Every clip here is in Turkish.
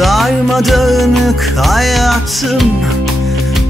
Darmadağınık hayatım.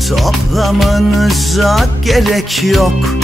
Toplamanıza gerek yok.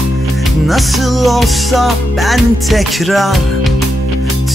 Nasıl olsa ben tekrar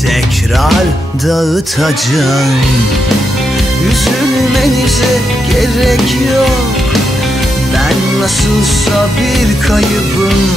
Tekrar dağıtacağım. Üzülmenize gerek yok. Ben nasılsa bir kaybım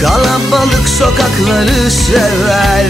Kalabalık sokakları sever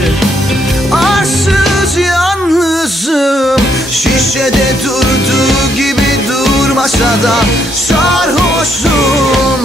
da Sarhoşum.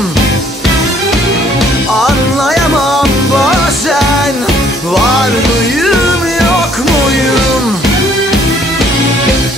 Anlayamam bazen Var mıyım yok muyum?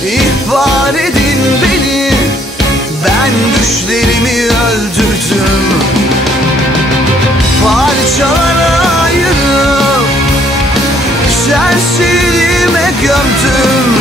İhbar edin beni Ben düşlerimi öldürdüm. Parçalara ayırıp Serseriğime gömdüm.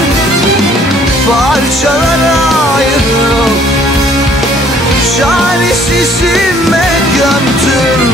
Parçalara Çaresizime gömdüm.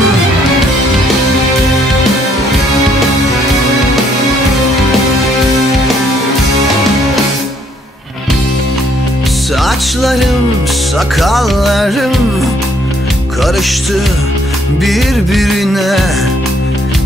Saçlarım, sakallarım karıştı birbirine.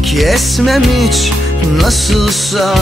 Kesmem hiç nasılsa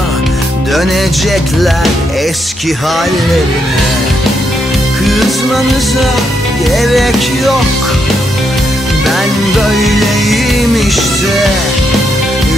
dönecekler eski hallerine Kızmanıza gerek yok. Ben böyleyim işte.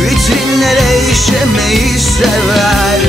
Vitrinlere işemeyi sever.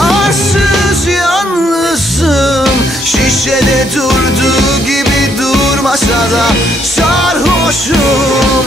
Arsız yalnızım. Şişede durduğu gibi durmasa da Sarhoşum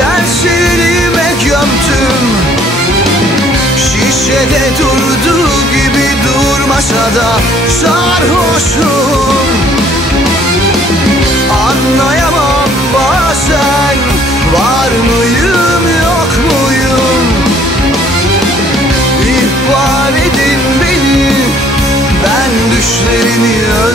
Serserime gömdüm Şişede durduğu gibi durmasa da Sarhoşum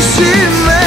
ayırıp Çaresizime gömdüm